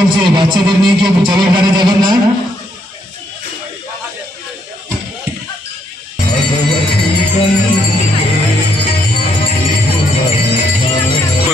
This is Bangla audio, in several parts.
চলছে বাচ্চাদের নিয়ে কেউ জলের ধারে যাবেন না।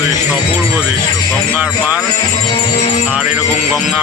দৃশ্য অপূর্ব দৃশ্য। গঙ্গার পার আর এরকম গঙ্গা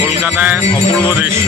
কলকাতায় অপূর্ব দৃশ্য।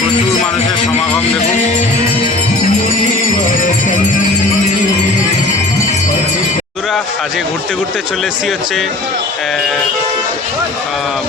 প্রচুর মানুষের সমাগম দেখুন। বন্ধুরা, আজকে ঘুরতে ঘুরতে চলে এসেছি হচ্ছে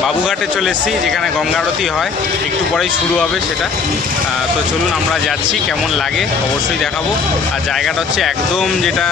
বাবুঘাটে চলে এসেছি, যেখানে গঙ্গা আরতি হয়। একটু পরেই শুরু হবে সেটা। তো চলুন আমরা যাচ্ছি, কেমন লাগে অবশ্যই দেখাবো। আর জায়গাটা হচ্ছে একদম যেটা,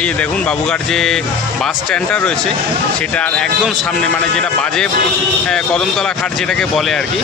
এই যে দেখুন বাবুঘাট যে বাস স্ট্যান্ডটা রয়েছে, সেটার একদম সামনে মানে যেটা বাজে কদমতলা ঘাট যেটাকে বলে আর কি।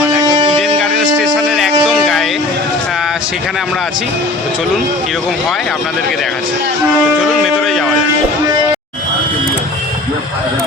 মানে ইডেন গার্ডেন স্টেশনের একদম গায়ে। সেখানে আমরা আছি। তো চলুন কীরকম হয় আপনাদেরকে দেখাচ্ছি। চলুন ভেতরে যাওয়া যাক।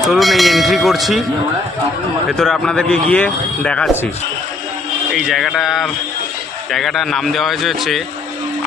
চলুন এই এন্ট্রি করছি। ভেতরে আপনাদেরকে গিয়ে দেখাচ্ছি। এই জায়গাটার জায়গাটার নাম দেওয়া হয়েছে হচ্ছে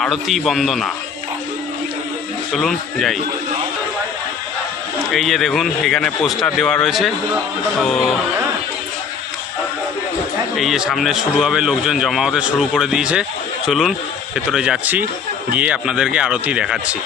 আরতি বন্দনা। চলুন যাই। এই যে দেখুন, এখানে পোস্টার দেওয়া রয়েছে। তো এই যে সামনে শুরু হবে, লোকজন জমা হতে শুরু করে দিয়েছে। চলুন, ভেতরে যাচ্ছি, গিয়ে আপনাদেরকে আরতি দেখাচ্ছি।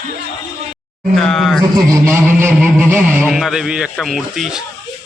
গঙ্গা দেবীর একটা মূর্তি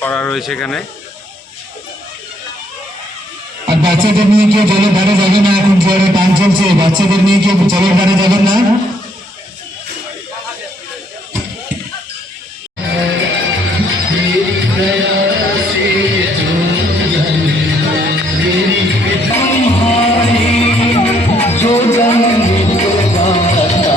করা রয়েছে এখানে। বাচ্চাদের নিয়ে কেউ জলের ধারে যাবে না, এখন জোরে টান চলছে। বাচ্চাদের নিয়ে কেউ জলের ধারে যাবেন না।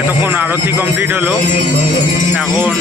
এতক্ষণ আরতি কমপ্লিট হলো। এখন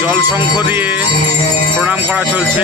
জল শঙ্খ দিয়ে প্রণাম করা চলছে।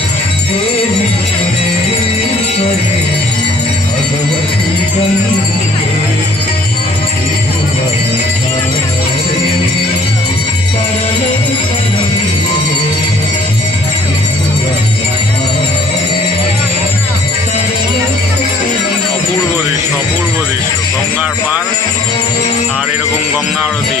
এরকম গঙ্গা আরতি,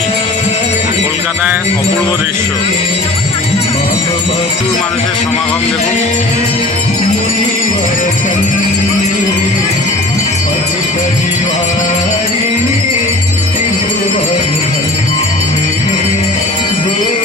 কলকাতায় অপূর্ব দৃশ্য। প্রচুর মানুষের সমাগম দেখুন।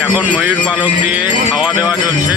এখন ময়ূর পালক দিয়ে খাওয়া দেওয়া চলছে।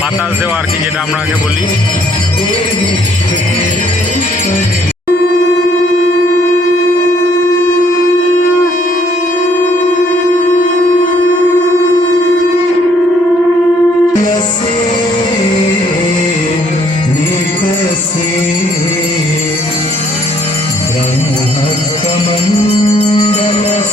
বাতাস দেওয়া আর কি, যেটা আমরা আগে বলি।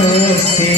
निकसे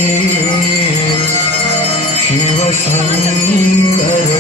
शिव शङ्कर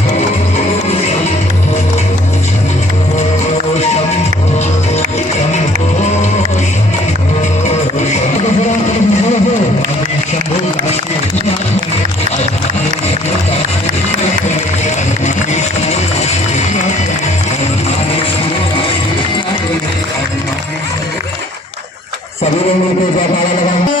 అభినందనకు జయపాలన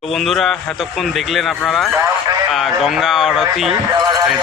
তো বন্ধুরা, এতক্ষণ দেখলেন আপনারা গঙ্গা আরতি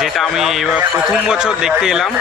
যেটা আমি এবার প্রথম বছর দেখতে এলাম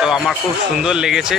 তো আমার খুব সুন্দর লেগেছে।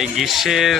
এই গ্রীষ্মের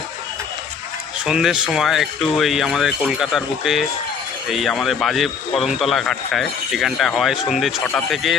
সন্ধ্যের সময় একটু এই আমাদের কলকাতার বুকে এই আমাদের বাজে কদমতলা ঘাটটায় সেখানটায় হয় সন্ধ্যে ছটা থেকে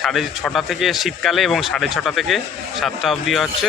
সাড়ে ছটা থেকে শীতকালে এবং সাড়ে ছটা থেকে সাতটা অবধি হচ্ছে,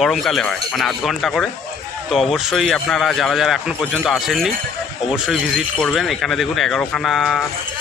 গরমকালে হয় মানে আধ ঘণ্টা করে। তো অবশ্যই আপনারা যারা যারা এখনও পর্যন্ত আসেননি, অবশ্যই ভিজিট করবেন। এখানে দেখুন এগারোখানা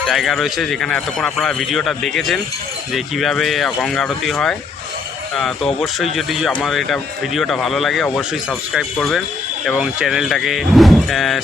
জায়গা রয়েছে যেখানে এতক্ষণ আপনারা ভিডিওটা দেখেছেন যে কীভাবে গঙ্গা আরতি হয়। তো অবশ্যই যদি আমার এটা ভিডিওটা ভালো লাগে, অবশ্যই সাবস্ক্রাইব করবেন এবং চ্যানেলটাকে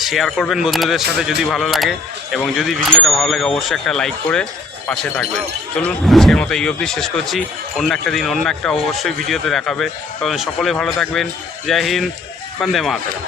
শেয়ার করবেন বন্ধুদের সাথে যদি ভালো লাগে। এবং যদি ভিডিওটা ভালো লাগে, অবশ্যই একটা লাইক করে পাশে থাকবেন। চলুন, আজকের মতো এই অবধি শেষ করছি। অন্য একটা দিন, অন্য একটা অবশ্যই ভিডিওতে দেখাবে। তখন সকলে ভালো থাকবেন। জয় হিন্দ। വന്ദേ മാതരം